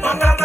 Manda